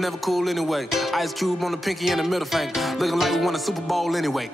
never cool anyway. Ice Cube on the pinky and the middle finger. Looking like we won a Super Bowl anyway.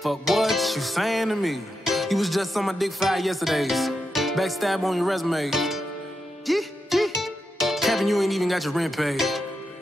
Fuck what you saying to me? You was just on my dick five yesterdays. Backstab on your resume. Kevin, you ain't even got your rent paid.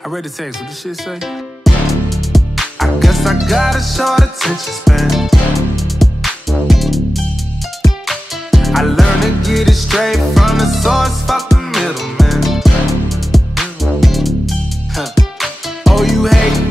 I read the text. What this shit say? I guess I got a short attention span. I learned to get it straight from the source.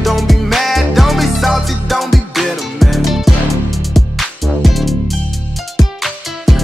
Don't be mad. Don't be salty. Don't be bitter, man.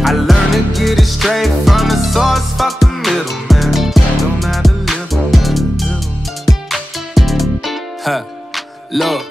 I learned to get it straight from the source. Fuck the middleman. Don't to live on. Huh. Look.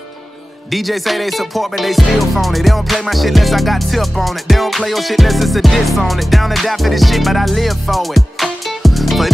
DJ say they support, but they still phone it. They don't play my shit unless I got tip on it. They don't play your shit unless it's a diss on it. Down to die for this shit, but I live for it.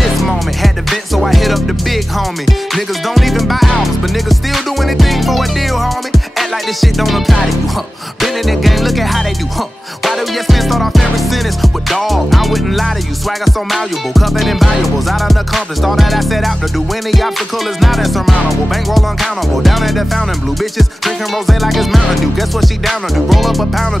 This moment, had to vent, so I hit up the big homie. Niggas don't even buy albums, but niggas still do anything for a deal, homie. Act like this shit don't apply to you, huh? Been in the game, look at how they do, huh? Why do yes men start off every sentence with dog? I wouldn't lie to you, swagger so malleable, covered in valuables, I done accomplished all that I set out to do. Any obstacle is not insurmountable, bankroll uncountable. Down at the fountain, blue bitches drinking rose like it's Mountain Dew. Guess what she down to do? Roll up a pound or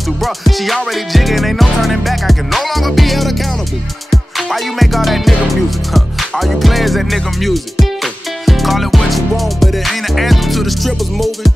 two, bruh. She already jigging, ain't no turning back. I can no longer be held accountable. Why you make all that nigga music? Huh? All you players that nigga music. Huh? Call it what you want, but it ain't an anthem to the strippers moving.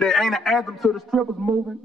There ain't an anthem to the strippers moving.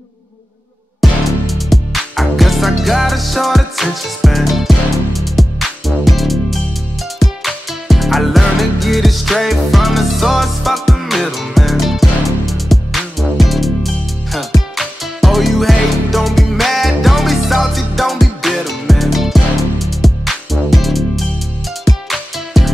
I guess I got a short attention span. I learned to get it straight from the source. Fuck the middleman.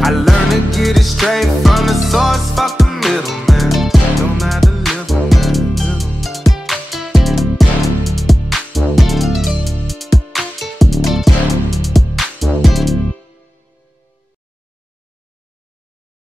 I learned to get it straight from the source. Fuck